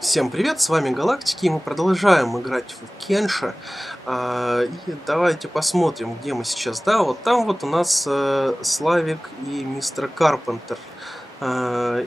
Всем привет, с вами Галактики, и мы продолжаем играть в Кенша. А, и давайте посмотрим, где мы сейчас. Да, вот там вот у нас э, Славик и мистер Карпентер. А,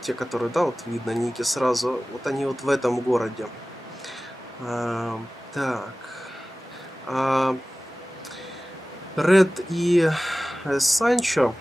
те, которые, да, вот видно ники сразу. Вот они вот в этом городе. А, так. Ред и э, Санчо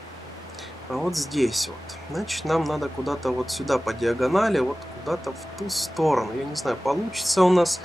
а вот здесь вот. Значит, нам надо куда-то вот сюда по диагонали, вот куда-то в ту сторону. Я не знаю, получится у нас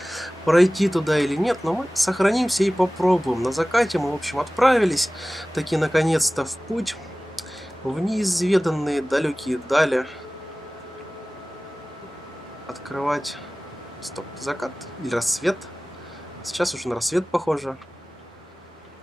пройти туда или нет, но мы сохранимся и попробуем. На закате мы, в общем, отправились таки наконец-то в путь в неизведанные далекие дали. Открывать... Стоп, закат или рассвет? Сейчас уже на рассвет похоже.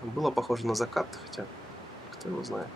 Было похоже на закат, хотя кто его знает.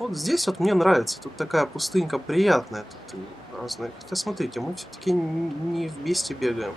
Вот здесь вот мне нравится. Тут такая пустынька приятная. Тут разные. Хотя смотрите, мы все-таки не в бесте бегаем.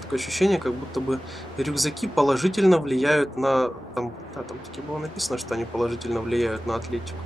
Такое ощущение, как будто бы рюкзаки положительно влияют на... Там, да, там таки было написано, что они положительно влияют на атлетику.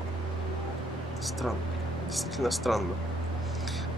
Странно. Действительно странно.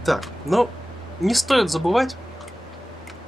Так, но не стоит забывать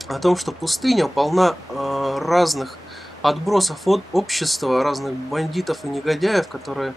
о том, что пустыня полна э, разных отбросов от общества, разных бандитов и негодяев, которые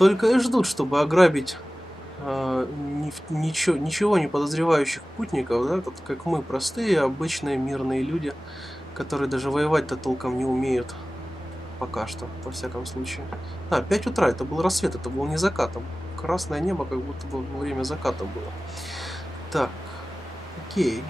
только и ждут, чтобы ограбить э, ни, ничего, ничего не подозревающих путников, да, вот как мы, простые, обычные, мирные люди, которые даже воевать-то толком не умеют. Пока что, во всяком случае. А, 5 утра, это был рассвет, это был не закатом. Красное небо как будто бы время заката было. Так, окей.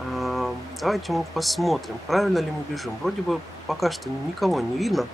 А, давайте мы посмотрим, правильно ли мы бежим. Вроде бы пока что никого не видно.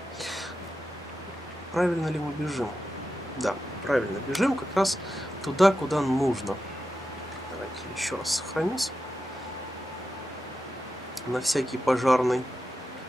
Правильно ли мы бежим? Да, правильно бежим как раз туда, куда нужно. Давайте еще раз сохранимся. На всякий пожарный.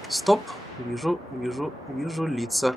Стоп. Вижу, вижу, вижу лица.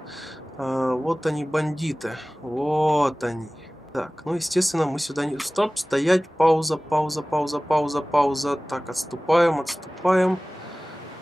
А, вот они, бандиты. Вот они. Так, ну, естественно, мы сюда не... Стоп, стоять, пауза, пауза, пауза, пауза, пауза. Так, отступаем, отступаем,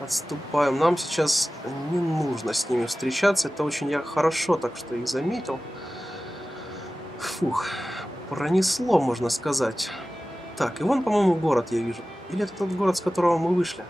отступаем. Нам сейчас не нужно с ними встречаться. Это очень я хорошо, так что их заметил. Фух, пронесло, можно сказать. Так, и вон, по-моему, город я вижу. Или это тот город, с которого мы вышли?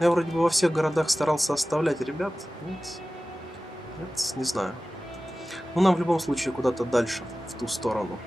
Я вроде бы во всех городах старался оставлять ребят. Нет, нет не знаю. Ну, нам в любом случае куда-то дальше, в ту сторону.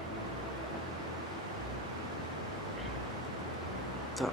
Так.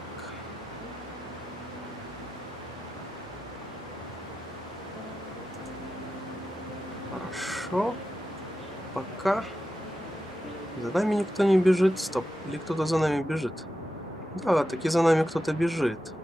Хорошо. Пока. За нами никто не бежит. Стоп. Или кто-то за нами бежит? Да, таки за нами кто-то бежит.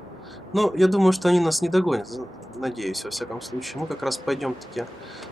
Но я думаю, что они нас не догонят. Надеюсь, во всяком случае. Мы как раз пойдем таки.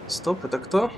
Стоп, это кто?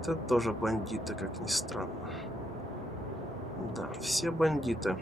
Это тоже бандиты, как ни странно. Да, все бандиты.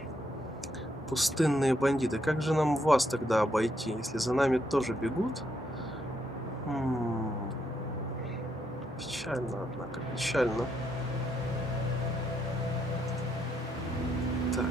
Пустынные бандиты. Как же нам вас тогда обойти, если за нами тоже бегут? -м. Печально, однако, печально. Так,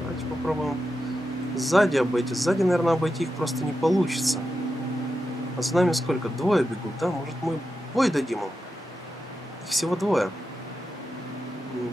давайте попробуем сзади обойти. Сзади, наверное, обойти их просто не получится. А за нами сколько? Двое бегут, да? Может, мы бой дадим им? Их всего двое.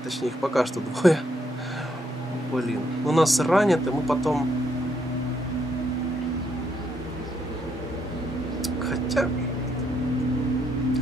Точнее, их пока что двое. Блин. У нас ранят, и мы потом...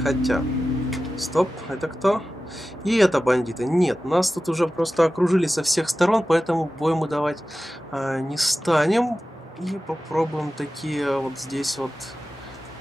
Хотя... Стоп, это кто? И это бандиты. Нет, нас тут уже просто окружили со всех сторон, поэтому бой мы давать а, не станем. И попробуем такие вот здесь вот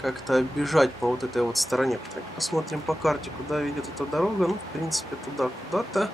как-то бежать по вот этой вот стороне. Так, посмотрим по карте, куда ведет эта дорога. Ну, в принципе, туда куда-то.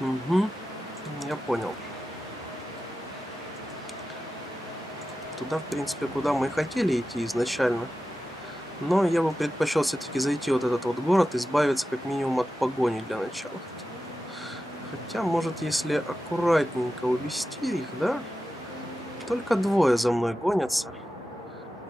Угу. Я понял. Туда, в принципе, куда мы и хотели идти изначально. Но я бы предпочел все-таки зайти вот этот вот город, избавиться как минимум от погони для начала. Хотя, может, если аккуратненько увести их, да? Только двое за мной гонятся.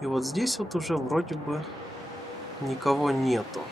И вот здесь вот уже вроде бы никого нету.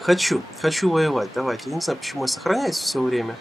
Хочу, хочу воевать, давайте. Я не знаю, почему я сохраняюсь все время.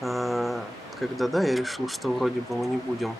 А, когда, да, я решил, что вроде бы мы не будем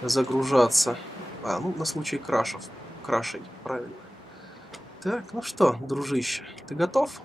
загружаться. А, ну, на случай крашев. Крашей, правильно. Так, ну что, дружище, ты готов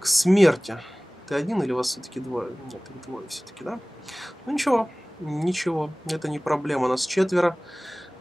к смерти? Ты один или вас все-таки двое? Нет, их двое все-таки, да? Ну ничего, ничего, это не проблема, нас четверо.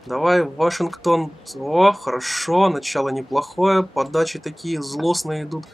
Давай, Вашингтон. О, хорошо, начало неплохое. Подачи такие злостные идут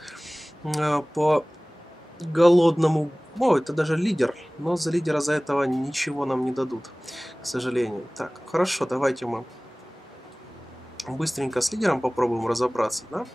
э, по голодному. О, это даже лидер. Но за лидера за этого ничего нам не дадут, к сожалению. Так, хорошо, давайте мы быстренько с лидером попробуем разобраться, да?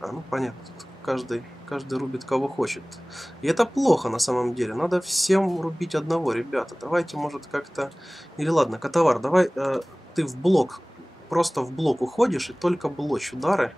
А, ну понятно, каждый Каждый рубит кого хочет. И это плохо на самом деле. Надо всем рубить одного, ребята. Давайте, может, как-то... Или ладно, Котовар, давай э, ты в блок, просто в блок уходишь и только блочь удары.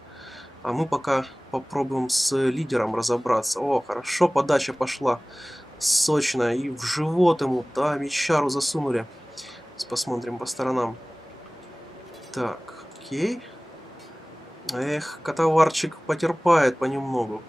А мы пока попробуем с лидером разобраться. О, хорошо, подача пошла сочная. И в живот ему, да, мечару засунули. Сейчас посмотрим по сторонам. Так, окей. Эх, котоварчик потерпает понемногу.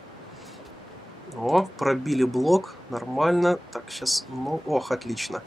О, пробили блок, нормально. Так, сейчас, ну, ох, отлично.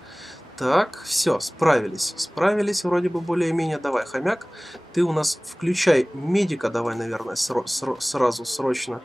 Так, все, справились. Справились вроде бы более-менее. Давай, хомяк, ты у нас включай медика, давай, наверное, сро сро сразу, срочно.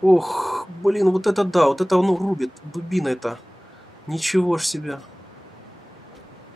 Ох, блин, вот это да, вот это он рубит, дубина это. Ничего ж себе.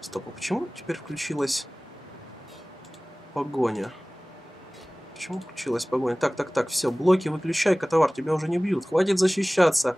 Стоп, а почему теперь включилась погоня? Почему включилась погоня? Так, так, так, все, блоки выключай, котовар, тебя уже не бьют. Хватит защищаться.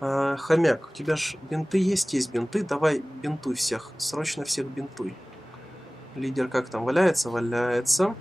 А, хомяк, у тебя же бинты есть? Есть бинты, давай бинтуй всех. Срочно всех бинтуй. Лидер как там, валяется? Валяется.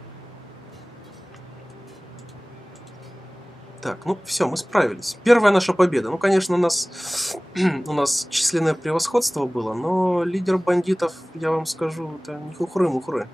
Так, ну все, мы справились. Первая наша победа. Ну, конечно, у нас, у нас численное превосходство было, но лидер бандитов, я вам скажу, это не хухры-мухры.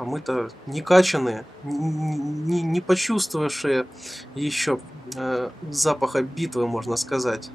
А мы-то не качанные, не, не почувствовавшие еще э, запаха битвы, можно сказать.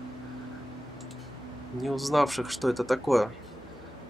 Не узнавших, что это такое.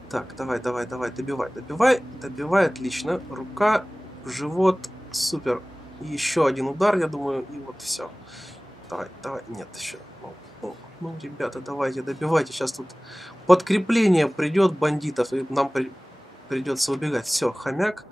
Так, давай, давай, давай, добивай, добивай, добивай, отлично. Рука, живот, супер. Еще один удар, я думаю, и вот все. Давай, давай, нет, еще. Ну, ну, ну, ребята, давайте, добивайте. Сейчас тут подкрепление придет бандитов, и нам при придется убегать. Все, хомяк.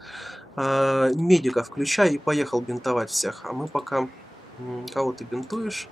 Э, медика включай и поехал бинтовать всех. А мы пока... Кого ты бинтуешь?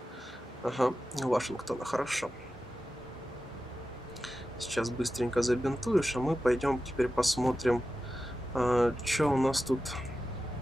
Ага, Вашингтона, хорошо. Сейчас быстренько забинтуешь, а мы пойдем теперь посмотрим, э, что у нас тут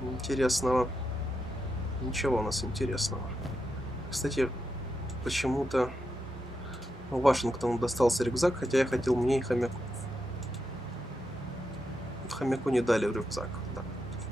интересного. Ничего у нас интересного. Кстати, почему-то Вашингтону достался рюкзак, хотя я хотел мне и хомяку хомяку не дали рюкзак. Да.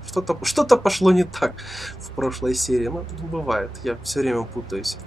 Что-то что, -то, пошло не так в прошлой серии. Ну, бывает, я все время путаюсь.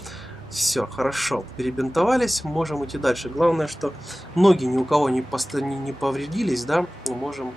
Все, хорошо, перебинтовались, можем идти дальше. Главное, что ноги ни у кого не, не, не повредились, да, мы можем,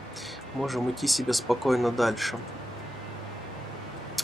можем идти себе спокойно дальше.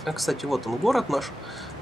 А, кстати, вот он город наш,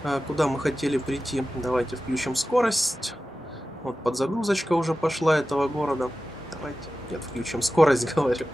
э, куда мы хотели прийти. Давайте включим скорость. Вот подзагрузочка уже пошла этого города. Давайте. Нет, включим скорость, говорю.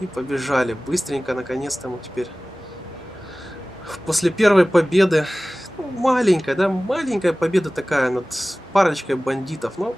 И побежали. Быстренько, наконец-то мы теперь... После первой победы... Ну, маленькая, да, маленькая победа такая над парочкой бандитов. Но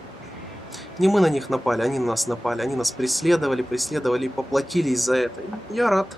не мы на них напали, они на нас напали. Они нас преследовали, преследовали и поплатились за это. Я рад.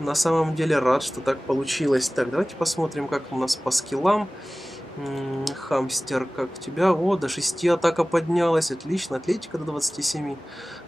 На самом деле рад, что так получилось. Так, давайте посмотрим, как у нас по скиллам. Хамстер, как тебя? О, до 6 атака поднялась. Отлично. Атлетика до 27.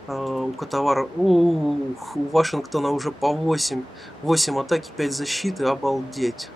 А, у Котовара... Ух, у Вашингтона уже по 8. 8 атаки, 5 защиты. Обалдеть.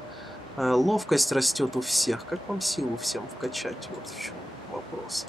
А, ловкость растет у всех. Как вам силу всем вкачать? Вот в чем вопрос.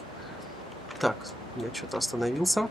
Так, я что-то остановился.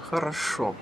Хорошо.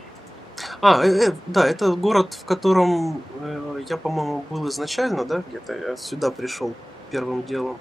А, э, э, да, это город, в котором э, я, по-моему, был изначально, да, где-то я сюда пришел первым делом.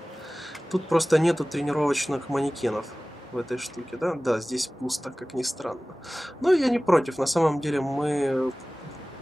Тут просто нету тренировочных манекенов в этой штуке, да? Да, здесь пусто, как ни странно. Но я не против, на самом деле мы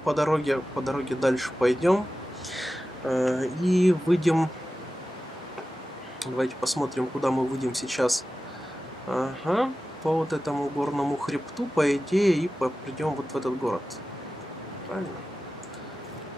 по дороге, по дороге дальше пойдем э, и выйдем... Давайте посмотрим, куда мы выйдем сейчас. Ага, по вот этому горному хребту, по идее, и придем вот в этот город. Правильно?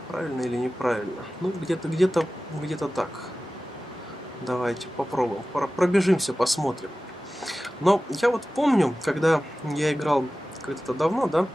Правильно или неправильно? Ну, где-то, где-то, где-то так. Давайте попробуем. Пробежимся, посмотрим. Но я вот помню, когда я играл когда-то давно, да,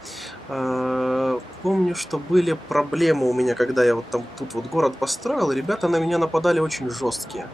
э, помню, что были проблемы у меня, когда я вот там тут вот город построил, ребята на меня нападали очень жесткие.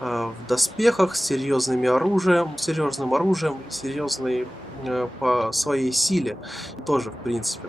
Э, в доспехах, с серьезными оружием, серьезным оружием, серьезной э, по своей силе тоже, в принципе.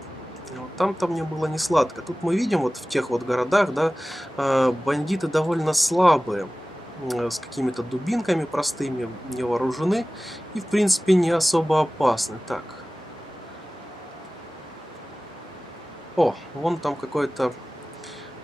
Там-то мне было не сладко. Тут мы видим вот в тех вот городах, да, э, бандиты довольно слабые с какими-то дубинками простыми, не вооружены и в принципе не особо опасны. Так. О, вон там какой-то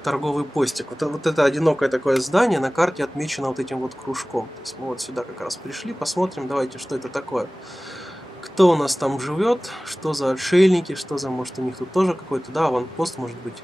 торговый постик. Вот, вот это одинокое такое здание на карте отмечено вот этим вот кружком. То есть мы вот сюда как раз пришли, посмотрим, давайте, что это такое. Кто у нас там живет, что за отшельники, что за, может, у них тут тоже какой-то, да, аванпост, может быть,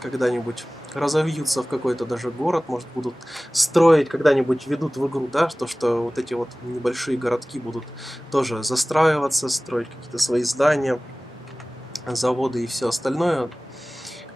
когда-нибудь разовьются в какой-то даже город, может, будут строить, когда-нибудь ведут в игру, да, то, что вот эти вот небольшие городки будут тоже застраиваться, строить какие-то свои здания, заводы и все остальное.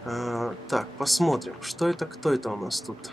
А, так, посмотрим, что это, кто это у нас тут?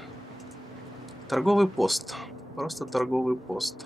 Торговый пост. Просто торговый пост.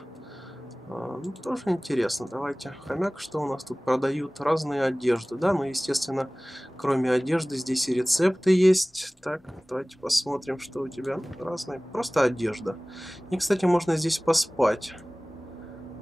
А, ну, тоже интересно. Давайте. Хомяк, что у нас тут продают? Разные одежды, да? Ну, естественно, кроме одежды, здесь и рецепты есть. Так, давайте посмотрим, что у тебя. Разные. Просто одежда. И, кстати, можно здесь поспать.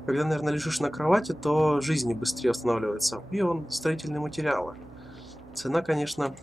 Когда, наверное, лежишь на кровати, то жизни быстрее восстанавливается. И он строительные материалы. Цена, конечно,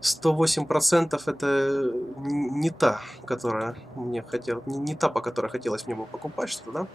108% это не та, которая мне хотела, не, не та, по которой хотелось мне бы покупать что-то, да?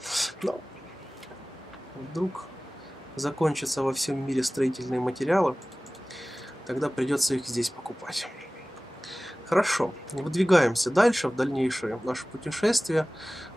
Но вдруг закончатся во всем мире строительные материалы, тогда придется их здесь покупать. Хорошо, выдвигаемся дальше в дальнейшее наше путешествие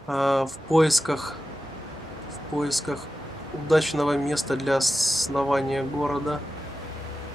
э, в поисках в поисках удачного места для основания города.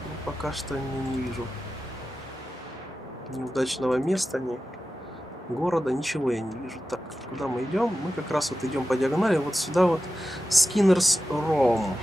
Ну, пока что не, не вижу неудачного места, ни города, ничего я не вижу. Так, куда мы идем? Мы как раз вот идем по диагонали, вот сюда вот Скиннерс Ром.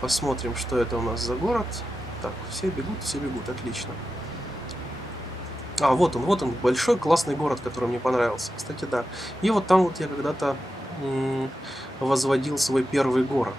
Посмотрим, что это у нас за город. Так, все бегут, все бегут, отлично. А, вот он, вот он, большой классный город, который мне понравился. Кстати, да. И вот там вот я когда-то возводил свой первый город.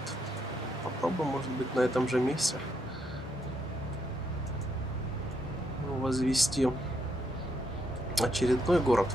Попробуем, может быть, на этом же месте. Возвести очередной город.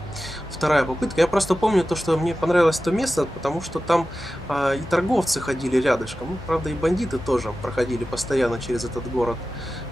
Вторая попытка. Я просто помню то, что мне понравилось то место, потому что там э, и торговцы ходили рядышком. Ну, правда, и бандиты тоже проходили постоянно через этот город,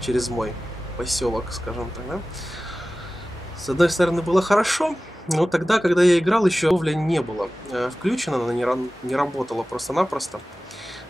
через мой поселок, скажем так, да. С одной стороны, было хорошо, но тогда, когда я играл, еще ловля не было э, включена, она не, не работала просто-напросто.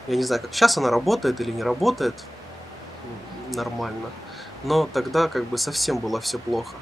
Я не знаю, как сейчас она работает или не работает нормально но тогда как бы совсем было все плохо.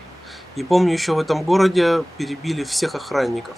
И помню, еще в этом городе перебили всех охранников,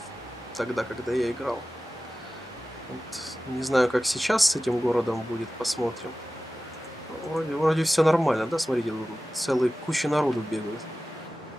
тогда, когда я играл. Вот, не знаю, как сейчас с этим городом будет, посмотрим. Вроде, вроде все нормально, да, смотрите, целые куча народу бегают.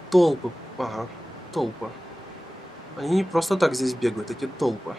Толпы, ага, толпа. Они не просто так здесь бегают, эти толпы.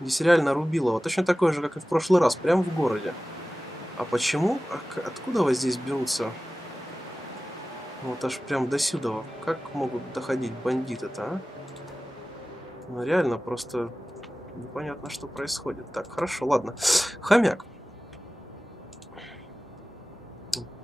Здесь реально рубилово, точно такое же, как и в прошлый раз, прямо в городе. А почему? А откуда вы здесь берутся вот аж прям до сюда. Как могут доходить бандиты-то, а? Ну реально просто непонятно, что происходит. Так, хорошо, ладно. Хомяк.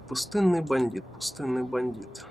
Пустынный бандит, пустынный бандит.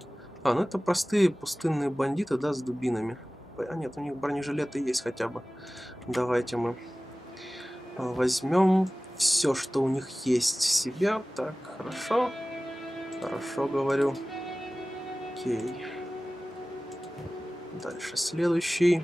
А, ну это простые пустынные бандиты, да, с дубинами. А нет, у них бронежилеты есть хотя бы. Давайте мы возьмем все, что у них есть себя. Так, хорошо. Хорошо, говорю. Окей. Дальше следующий.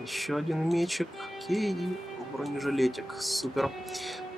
Еще один мечик. Окей. Бронежилетик. Супер.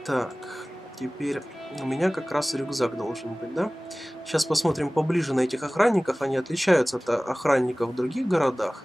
Так. Теперь у меня как раз рюкзак должен быть, да? Сейчас посмотрим поближе на этих охранников. Они отличаются от охранников в других городах.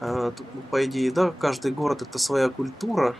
А, тут, ну, по идее, да, каждый город это своя культура,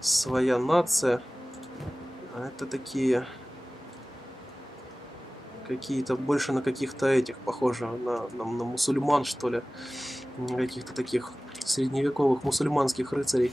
своя нация. А это такие какие-то больше на каких-то этих похоже на, на, на мусульман что ли каких-то таких средневековых мусульманских рыцарей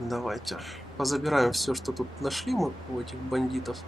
давайте позабираем все что тут нашли мы у этих бандитов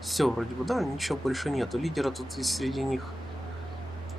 все вроде бы да ничего больше нету лидера тут и среди них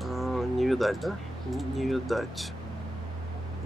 э, не видать да не, не видать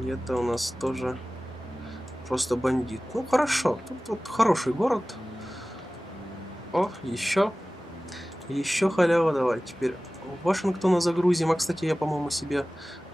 И это у нас тоже просто бандит. Ну, хорошо. Тут вот хороший город. О, еще. Еще халява. Давай теперь Вашингтона загрузим. А, кстати, я, по-моему, себе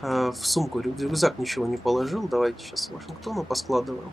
э, в сумку, рюкзак ничего не положил. Давайте сейчас Вашингтона поскладываем.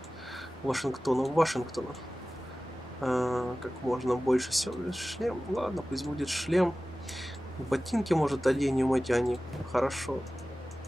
Вашингтона, Вашингтона. Э, как можно больше всего. Шлем. Ладно, пусть будет шлем. Ботинки, может, оденем эти, они хорошо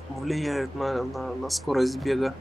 влияют на, на, на скорость бега.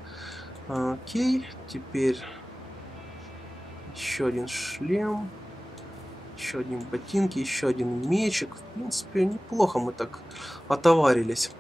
Окей, теперь еще один шлем. Еще один ботинки, еще один мечик. В принципе, неплохо мы так отоварились.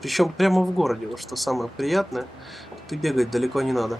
Причем прямо в городе, вот что самое приятное. Ты бегать далеко не надо.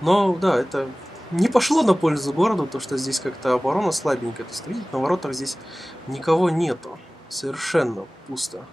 Но, да, это не пошло на пользу городу, то что здесь как-то оборона слабенькая. То есть, видите, на воротах здесь никого нету. Совершенно пусто.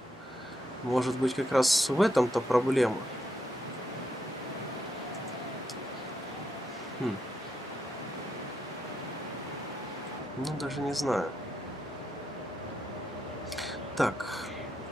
Может быть, как раз в этом-то проблема. Хм. Ну, даже не знаю. Так,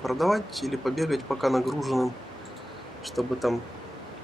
продавать или побегать пока нагруженным, чтобы там,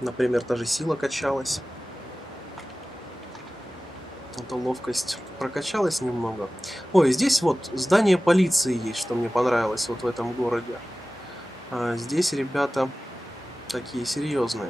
например, даже сила качалась. Это ловкость прокачалась немного. Ой, здесь вот здание полиции есть, что мне понравилось вот в этом городе. А здесь ребята такие серьезные.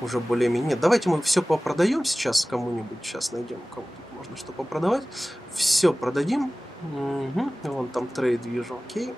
Уже более-менее. Давайте мы все попродаем сейчас кому-нибудь. Сейчас найдем тут можно что попродавать. Все продадим. Угу. Вон там трейд вижу. Окей.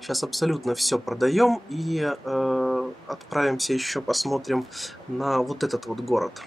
Сейчас абсолютно все продаем и э, отправимся еще посмотрим на вот этот вот город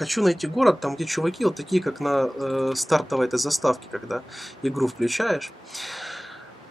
хочу найти город, там где чуваки вот такие, как на э, стартовой этой заставке, когда игру включаешь.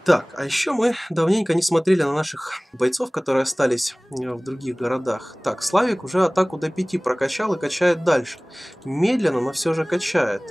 Так, а еще мы давненько не смотрели на наших бойцов, которые остались э, в других городах. Так, Славик уже атаку до 5 прокачал и качает дальше. Медленно, но все же качает.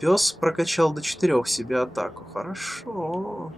Пес прокачал до 4 себе атаку. Хорошо.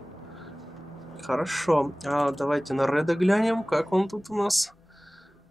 Хорошо. А давайте на Реда глянем, как он тут у нас.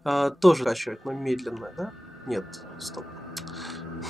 А, тоже качивает, но медленно, да? Нет, стоп.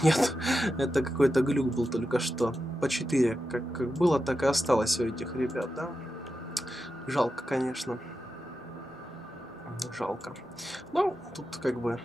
Нет, это какой-то глюк был только что. По 4, как, как было, так и осталось у этих ребят, да? Жалко, конечно. Жалко. Ну, тут как бы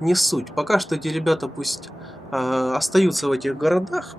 не суть. Пока что эти ребята пусть э, остаются в этих городах.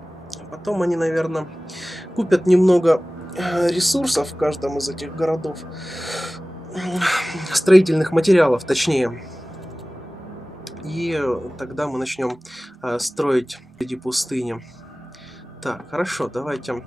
Потом они, наверное, купят немного э, ресурсов в каждом из этих городов. Строительных материалов, точнее. И тогда мы начнем э, строить эти пустыни. Так, хорошо, давайте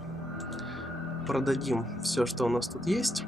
продадим все, что у нас тут есть.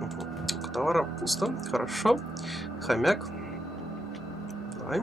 Угу. Товара пусто, хорошо. Хомяк. Давай.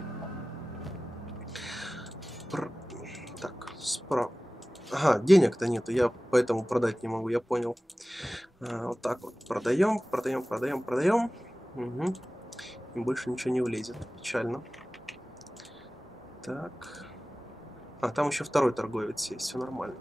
Пр... Так, справа. Ага, денег-то нету, я поэтому продать не могу, я понял. А, вот так вот. Продаем, продаем, продаем, продаем. Угу. И больше ничего не влезет. Печально. Так. А, там еще второй торговец есть. Все нормально.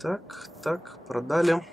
Так, так, продали.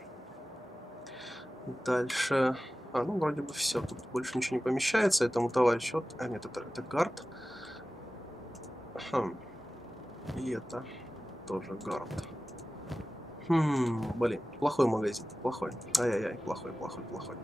Дальше. А, ну, вроде бы все. Тут больше ничего не помещается этому товарищу. Вот. А, нет, это, это гард. Хм. И это тоже гард. Хм, блин, плохой магазин, плохой. Ай-яй-яй, плохой, плохой, плохой.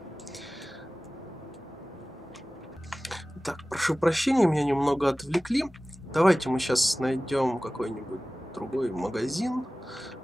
Так, прошу прощения, меня немного отвлекли. Давайте мы сейчас найдем какой-нибудь другой магазин.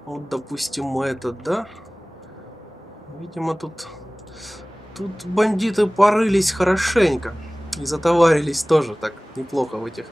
Вот, допустим, этот, да? Видимо, тут... Тут бандиты порылись хорошенько. И затоварились тоже так неплохо в этих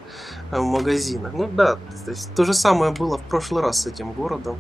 э, магазинах. Ну да, то, есть, то же самое было в прошлый раз с этим городом.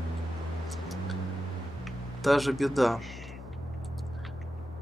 Та же беда.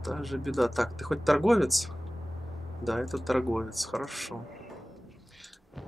Та же беда. Так, ты хоть торговец? Да, это торговец. Хорошо.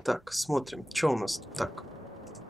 Так, смотрим. Что у нас? Так,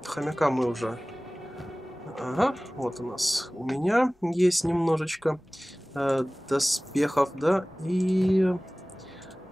хомяка мы уже... Ага, вот у нас. У меня есть немножечко э, доспехов, да, и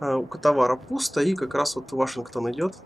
э, у товара пусто, и как раз вот Вашингтон идет.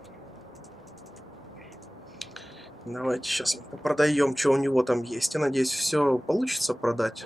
Давайте сейчас продаем, что у него там есть. Я надеюсь, все получится продать.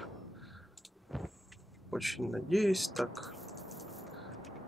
Очень надеюсь. Так.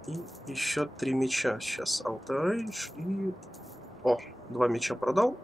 И еще три меча. Сейчас Outer и... О, два меча продал.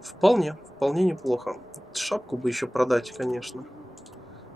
Вполне, вполне неплохо. Шапку бы еще продать, конечно.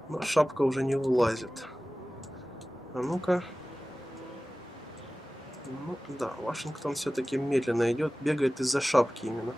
Но шапка уже не вылазит. А ну-ка. Ну, да, Вашингтон все-таки медленно идет, бегает из-за шапки именно.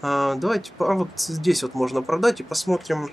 А, давайте, а вот здесь вот можно продать и посмотрим.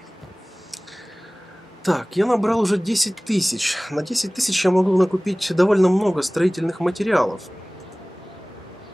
Так, я набрал уже 10 тысяч. На 10 тысяч я могу накупить довольно много строительных материалов.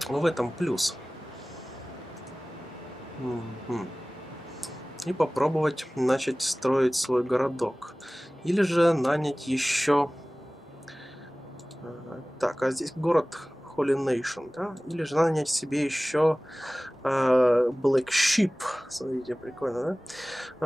В этом плюс. И попробовать начать строить свой городок. Или же нанять еще так, а здесь город Holy Nation, да? Или же надо нанять себе еще э, Black Sheep. Смотрите, прикольно, да?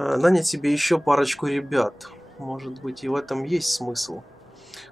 Э, нанять себе еще парочку ребят. Может быть, и в этом есть смысл.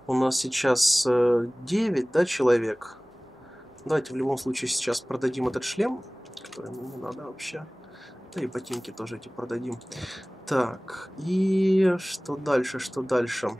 У нас сейчас э, 9, да, человек. Давайте в любом случае сейчас продадим этот шлем, который мне не надо вообще. Да и ботинки тоже эти продадим. Так, и что дальше, что дальше?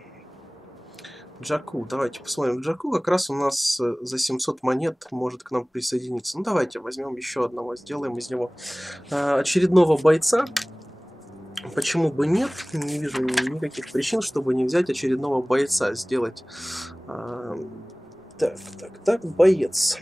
Джаку, давайте посмотрим. Джаку как раз у нас э, за 700 монет может к нам присоединиться. Ну давайте возьмем еще одного, сделаем из него э, очередного бойца. Почему бы нет? Не вижу никаких причин, чтобы не взять очередного бойца, сделать. Э, так, так, так, боец.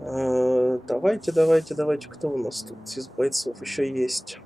Э, давайте, давайте, давайте, кто у нас тут из бойцов еще есть?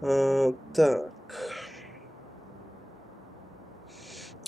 Э, так.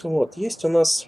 Вот, есть у нас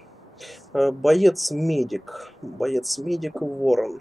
э, боец-медик. Боец-медик Ворон.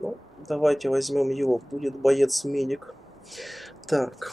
Ну, давайте возьмем его. Будет боец-медик. Так.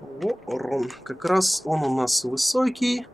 Ворон. Как раз он у нас высокий.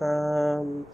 Эм,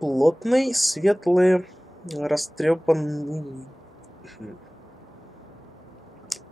плотный, светлый, растрепанный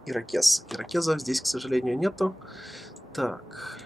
ирокез. Ирокезов здесь, к сожалению, нету. Так.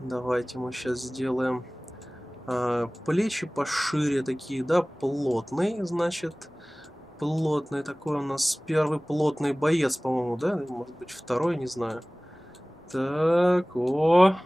Давайте мы сейчас сделаем а, плечи пошире такие, да, плотный, значит, плотный такой у нас первый плотный боец, по-моему, да, может быть второй, не знаю. Так, о,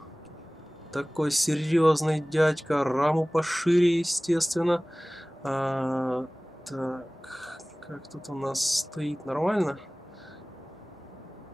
такой серьезный дядька, раму пошире, естественно. А, так, как тут у нас стоит нормально?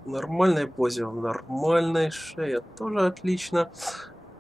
Нормальная позе, нормальная шея, тоже отлично.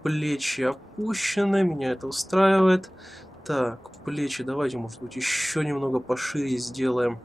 Плечи опущены, меня это устраивает. Так, плечи давайте, может быть, еще немного пошире сделаем.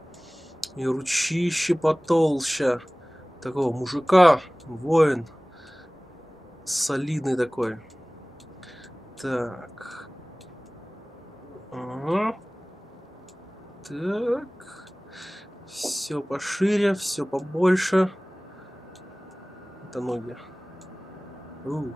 И ручище потолще. Такого мужика, воин. Солидный такой. Так. Ага. Так. Все пошире, все побольше. Это ноги. У,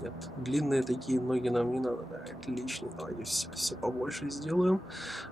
нет, длинные такие ноги нам не надо. Да, отлично, давайте все, все побольше сделаем.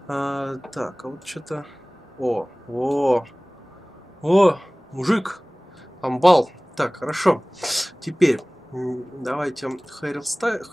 А, так, а вот что-то... О, о, о, мужик, амбал. Так, хорошо. Теперь давайте hairstyle,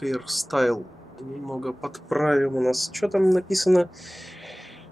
hair, немного подправим. У нас что там написано?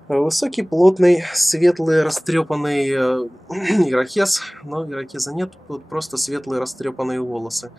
Высокий, плотный, светлый, растрепанный э, ирокез, но ирокеза нет, тут просто светлые растрепанные волосы.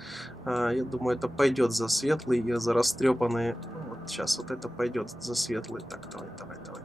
Э, я думаю, это пойдет за светлый и за растрепанные. Вот сейчас вот это пойдет за светлый. Так, давай, давай, давай.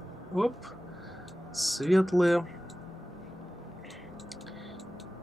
Оп. Светлые.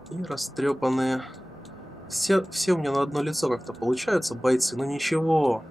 И растрепанные. Все, все у меня на одно лицо как-то получаются бойцы, но ничего.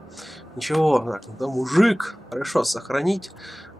Ничего, так, да, мужик, хорошо, сохранить.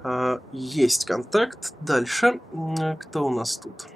А, есть контакт. Дальше. Кто у нас тут?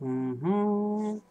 Угу.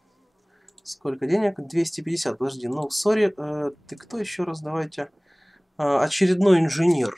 Сколько денег? 250. Подожди, ну, сори. Э, ты кто еще раз? Давайте. Э, очередной инженер.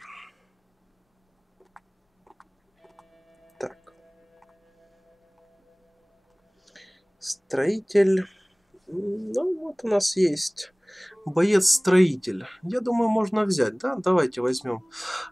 Так. Строитель. Ну, вот у нас есть Боец-строитель. Я думаю, можно взять, да? Давайте возьмем.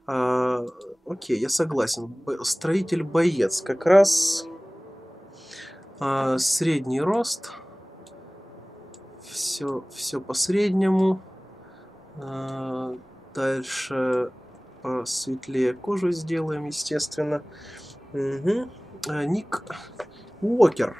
А, окей, я согласен. Строитель-боец. Как раз а, средний рост. Все, все по среднему. А, дальше посветлее кожу сделаем, естественно. Угу. А, ник Уокер.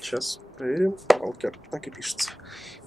Сейчас Проверим. Уолкер. Так и пишется.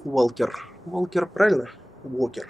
Уолкер. Уолкер, правильно? Уокер.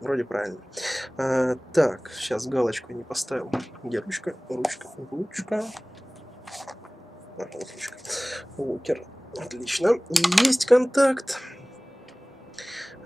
Вроде правильно. А, так, сейчас галочку не поставил. Где ручка? Ручка. Ручка. А, вот ручка. Уокер. Отлично. Есть контакт.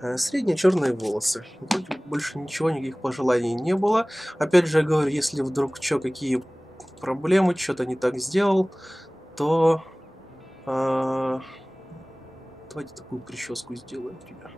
А, средние черные волосы. Вроде больше ничего, никаких пожеланий не было. Опять же, я говорю, если вдруг что, какие проблемы, что-то не так сделал, то... А, давайте такую прическу сделаем тебя.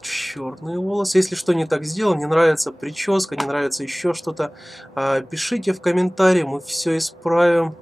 Черные волосы. Если что не так сделал, не нравится прическа, не нравится еще что-то, а, пишите в комментарии, мы все исправим.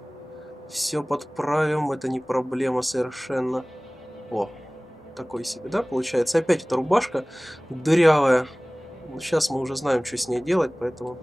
Все подправим, это не проблема совершенно. О, такой себе, да, получается. Опять эта рубашка дырявая. Сейчас мы уже знаем, что с ней делать, поэтому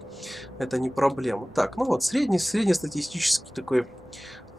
это не проблема. Так, ну вот, средний, среднестатистический такой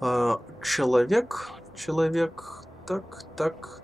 э, человек. Человек, так, так.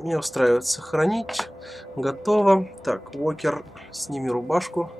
Меня устраивает сохранить. Готово. Так, Уокер, сними рубашку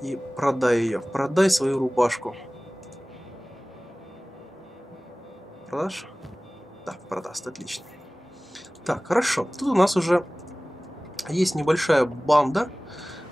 и продай ее. Продай свою рубашку. Продашь? Да, продаст, отлично. Так, хорошо. Тут у нас уже есть небольшая банда.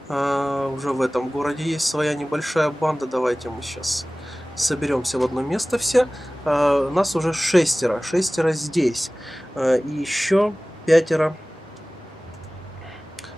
Uh, уже в этом городе есть своя небольшая банда. Давайте мы сейчас соберемся в одно место все. Uh, нас уже шестеро. Шестеро здесь. Uh, и еще пятеро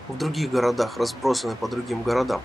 в других городах, разбросаны по другим городам.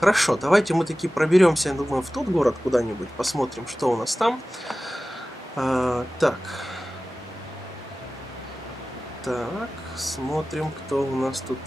Хорошо, давайте мы таки проберемся, я думаю, в тот город куда-нибудь. Посмотрим, что у нас там. так. Так, смотрим, кто у нас тут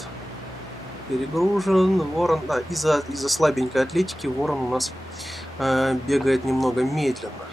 перегружен. Ворон, да, из-за из, -за, слабенькой атлетики Ворон у нас э, бегает немного медленно.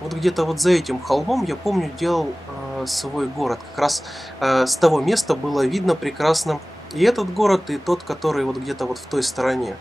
Вот где-то вот за этим холмом, я помню, делал э, свой город. Как раз э, с того места было видно прекрасно и этот город, и тот, который вот где-то вот в той стороне.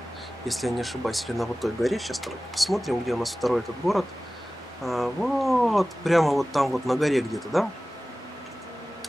Если я не ошибаюсь, или на вот той горе. Сейчас посмотрим, где у нас второй этот город. Э, вот, прямо вот там вот на горе где-то, да?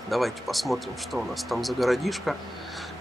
Давайте посмотрим, что у нас там за городишко.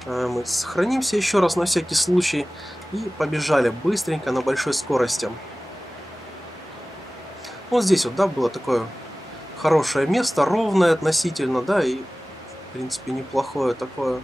Мы сохранимся еще раз на всякий случай. И побежали быстренько на большой скорости. Вот здесь вот, да, было такое хорошее место, ровное относительно, да, и, в принципе, неплохое такое.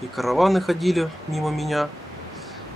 И караваны ходили мимо меня.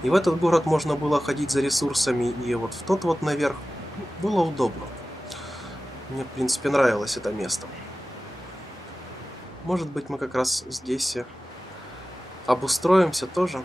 И в этот город можно было ходить за ресурсами, и вот в тот вот наверх было удобно. Мне, в принципе, нравилось это место. Может быть, мы как раз здесь обустроимся тоже.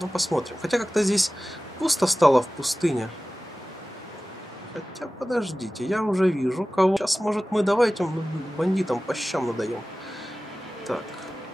Ну, посмотрим. Хотя как-то здесь пусто стало в пустыне. Хотя, подождите, я уже вижу кого. Сейчас, может, мы давайте бандитам по щам надаем. Так,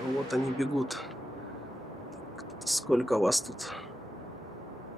вот они бегут. Сколько вас тут?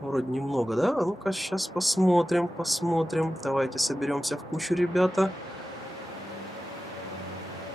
Вроде немного, да? Ну-ка, сейчас посмотрим, посмотрим. Давайте соберемся в кучу, ребята.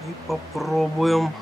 И попробуем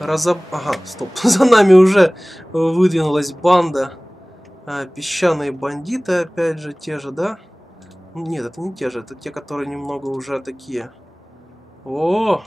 разоб... Ага, стоп. За нами уже выдвинулась банда. А, песчаные бандиты, опять же, те же, да? Нет, это не те же. Это те, которые немного уже такие. О!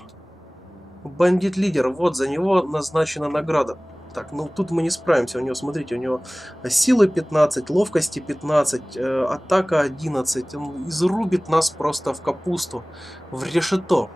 Бандит-лидер. Вот, за него назначена награда. Так, ну тут мы не справимся. У него, смотрите, у него силы 15, ловкости 15, э, атака 11. Он изрубит нас просто в капусту, в решето.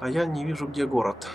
А я не вижу, где город.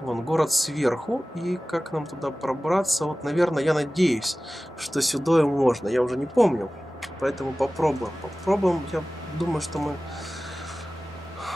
Вон, город сверху. И как нам туда пробраться? Вот, наверное, я надеюсь, что сюда можно. Я уже не помню. Поэтому попробуем. Попробуем. Я думаю, что мы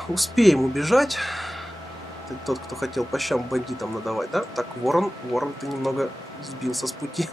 успеем убежать. Тот, кто хотел по щам бандитам надавать, да? Так, Ворон. Ворон, ты немного сбился с пути.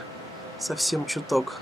Совсем чуток.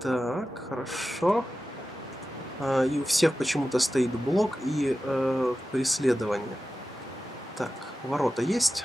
Так, хорошо. А, и у всех почему-то стоит блок и э, преследование. Так, ворота есть.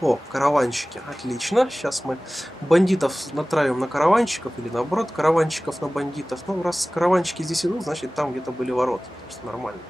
О, караванчики. Отлично. Сейчас мы бандитов натравим на караванчиков. Или наоборот, караванчиков на бандитов. Ну, раз караванчики здесь идут, значит там где-то были ворота. Что нормально.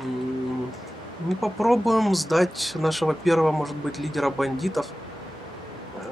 Не попробуем сдать нашего первого, может быть, лидера бандитов.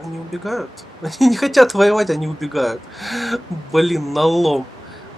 Они убегают. Они не хотят воевать, они убегают. Блин, налом.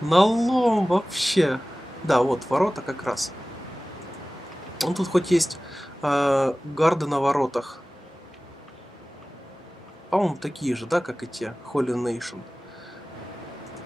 Налом вообще. Да, вот ворота как раз. Он тут хоть есть э, гарды на воротах. По-моему, такие же, да, как и те. Holy Nation.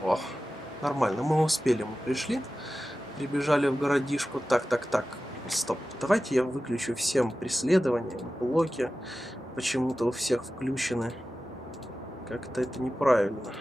О, Нормально, мы успели, мы пришли. Прибежали в городишку. Так, так, так. Стоп. Давайте я выключу всем преследования, блоки. Почему-то у всех включены. Как-то это неправильно.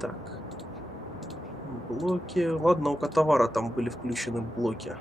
Так. Блоки. Ладно, у Котовара там были включены блоки.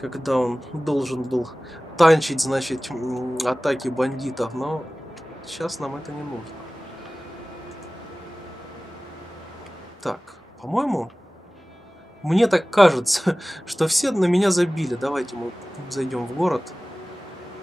Когда он должен был танчить, значит, атаки бандитов. Но сейчас нам это не нужно. Так, по-моему, мне так кажется, что все на меня забили. Давайте мы зайдем в город.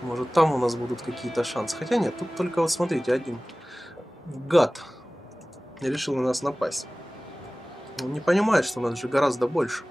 Может, там у нас будут какие-то шансы. Хотя нет, тут только вот смотрите, один гад решил на нас напасть. Он не понимает, что у нас же гораздо больше.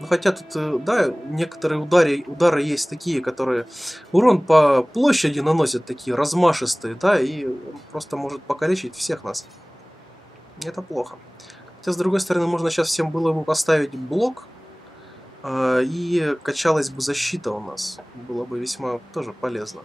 Ну, хотя тут, э, да, некоторые удары, удары есть такие, которые урон по площади наносят, такие размашистые, да, и просто может покалечить всех нас. Это плохо. Хотя, с другой стороны, можно сейчас всем было бы поставить блок, э, и качалась бы защита у нас. Было бы весьма тоже полезно.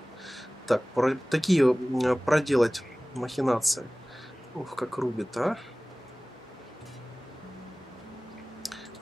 Так, про, такие проделать махинации. Ух, как рубит, а.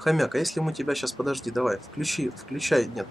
Хомяк, а если мы тебя сейчас, подожди, давай, включи, включай, нет,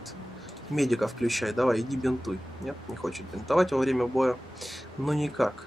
медика включай, давай, иди бинтуй. Нет, не хочет бинтовать во время боя. Ну никак.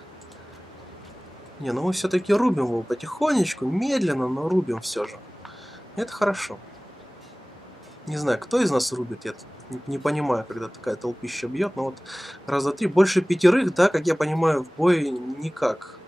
Не, ну мы все-таки рубим его потихонечку, медленно, но рубим все же. Это хорошо. Не знаю, кто из нас рубит, я не понимаю, когда такая толпища бьет, но вот раз за три, больше пятерых, да, как я понимаю, в бой никак.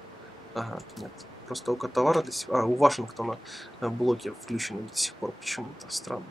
Ага, нет. Просто у Котовара до сих А, у Вашингтона э, блоки включены до сих пор почему-то. Странно.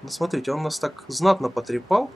Ну, смотрите, он нас так знатно потрепал.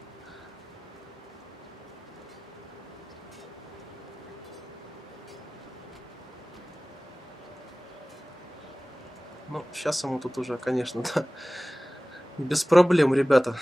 Ну, сейчас ему тут уже, конечно, да, без проблем, ребята,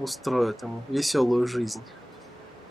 устроят ему веселую жизнь.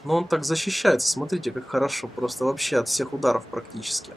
Но он так защищается, смотрите, как хорошо, просто вообще от всех ударов практически.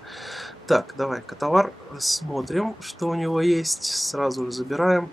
Так, давай, Котовар, смотрим, что у него есть, сразу же забираем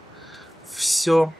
все,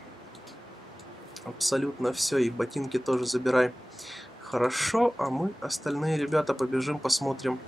абсолютно все, и ботинки тоже забирай. Хорошо, а мы остальные ребята побежим, посмотрим,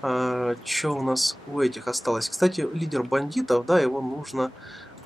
а, что у нас у этих осталось. Кстати, лидер бандитов, да, его нужно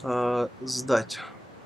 а, сдать.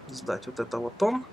Сдать, вот это вот он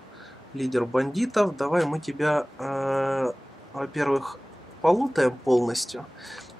лидер бандитов. Давай мы тебя, э, во-первых, полутаем полностью.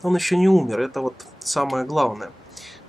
Он еще не умер, это вот самое главное.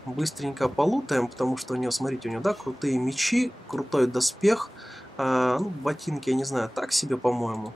Быстренько полутаем, потому что у него, смотрите, у него, да, крутые мечи, крутой доспех. Э, ну, ботинки, я не знаю, так себе, по-моему.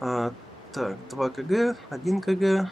Э, так, 2 кг, 1 кг.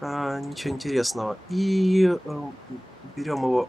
Э, ничего интересного. И э, берем его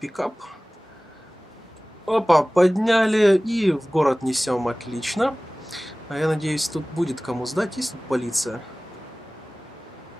пикап. Опа, подняли и в город несем, отлично. А я надеюсь, тут будет кому сдать. Есть тут полиция?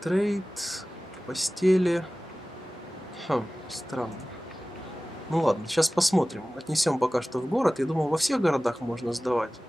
Трейд, постели. Хм, странно. Ну ладно, сейчас посмотрим. Отнесем пока что в город. Я думал, во всех городах можно сдавать.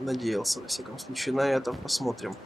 Надеялся, во всяком случае, на это. Посмотрим.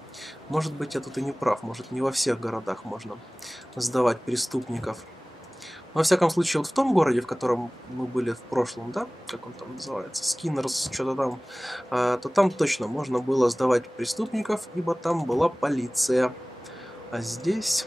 Может быть, я тут и не прав. Может, не во всех городах можно сдавать преступников. Во всяком случае, вот в том городе, в котором мы были в прошлом, да, как он там называется, Скиннерс, что-то там, а, то там точно можно было сдавать преступников, ибо там была полиция. А здесь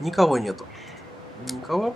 никого нету. Никого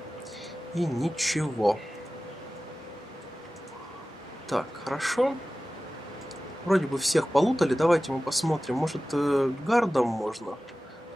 и ничего. Так, хорошо. Вроде бы всех полутали. Давайте мы посмотрим. Может, э, гардом можно?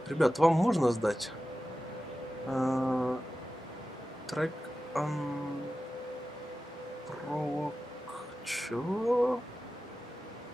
Ребят, вам можно сдать? Uh, трек Unprovoke... Чё?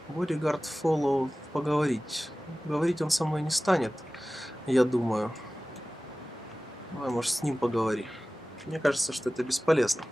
Bodyguard Follow поговорить. Говорить он со мной не станет, я думаю. Давай, может, с ним поговори. Мне кажется, что это бесполезно.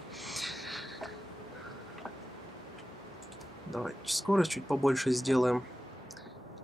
Давай скорость чуть побольше сделаем.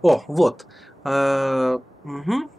О, вот. Uh, угу.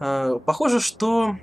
Э, похоже, что...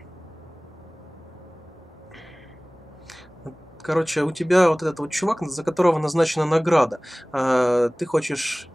Короче, у тебя вот этот вот чувак, за которого назначена награда. Э, ты хочешь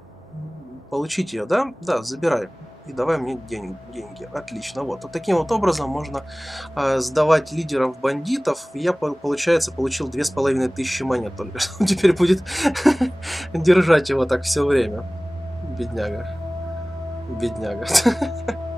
получить ее, да? Да, забирай. И давай мне день, деньги. Отлично. Вот. вот таким вот образом можно э, сдавать лидеров бандитов. Я, получается, получил две с половиной тысячи монет только что. Теперь будет держать его так все время. Бедняга. Бедняга.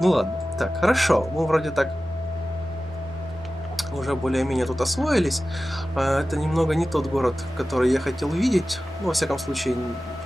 Ну ладно. Так, хорошо. Мы вроде так уже более-менее тут освоились. А, это немного не тот город, который я хотел видеть. Ну, во всяком случае,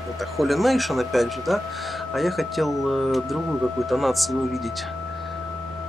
это Holy Nation, опять же, да. А я хотел э, другую какую-то нацию увидеть,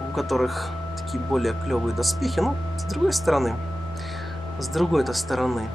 у которых такие более клевые доспехи. Ну, с другой стороны, с другой-то стороны.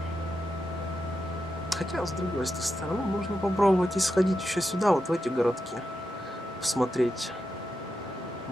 Хотя, с другой стороны, можно попробовать и сходить еще сюда, вот в эти городки. Посмотреть.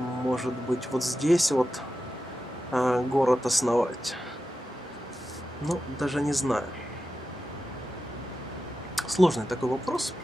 Может быть, вот здесь вот э, город основать. Ну, даже не знаю. Сложный такой вопрос.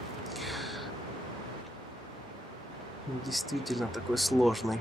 Действительно такой сложный.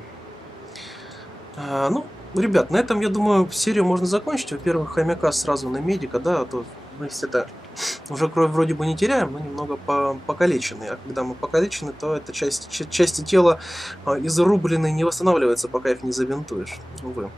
А, ну, ребят, на этом, я думаю, серию можно закончить. Во-первых, хомяка сразу на медика, да, а то мы это уже кровь вроде бы не теряем, но немного по покалечены. А когда мы покалечены, то эта часть, части тела а, изрублены не восстанавливается, пока их не забинтуешь. Увы.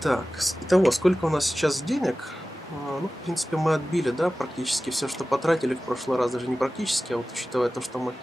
Так, итого, сколько у нас сейчас денег? А, ну, в принципе, мы отбили, да, практически все, что потратили в прошлый раз. Даже не практически, а вот учитывая то, что мы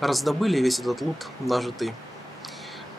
раздобыли весь этот лут, нажитый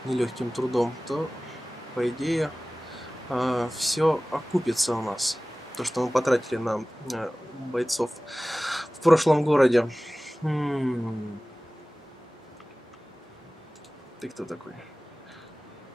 нелегким трудом, то, по идее, а, все окупится у нас. То, что мы потратили на а, бойцов в прошлом городе. М -м. Ты кто такой?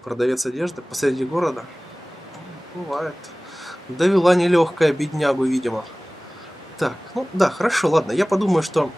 Продавец одежды посреди города? Бывает. Довела нелегкая беднягу, видимо. Так, ну да, хорошо, ладно. Я подумаю, что,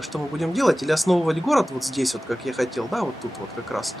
что мы будем делать. Или основывать город вот здесь, вот как я хотел, да, вот тут вот как раз.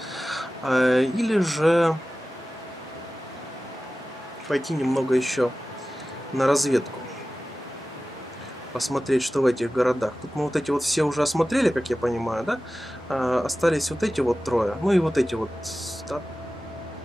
А, или же пойти немного еще на разведку. Посмотреть, что в этих городах. Тут мы вот эти вот все уже осмотрели, как я понимаю, да? А, остались вот эти вот трое. Ну и вот эти вот, да,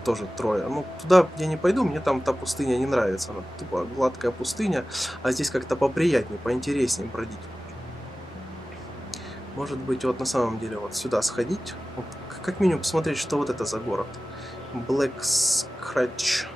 тоже трое. Ну, туда я не пойду, мне там та пустыня не нравится. Она тупо гладкая пустыня, а здесь как-то поприятнее, поинтереснее бродить. Может быть, вот на самом деле вот сюда сходить. Вот, как минимум посмотреть, что вот это за город. Black Scratch.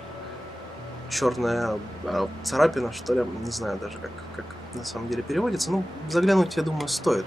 Черная а, царапина, что ли. Не знаю даже, как, как на самом деле переводится. Ну, заглянуть, я думаю, стоит.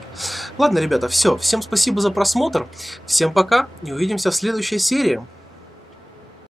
Ладно, ребята, все. Всем спасибо за просмотр. Всем пока и увидимся в следующей серии.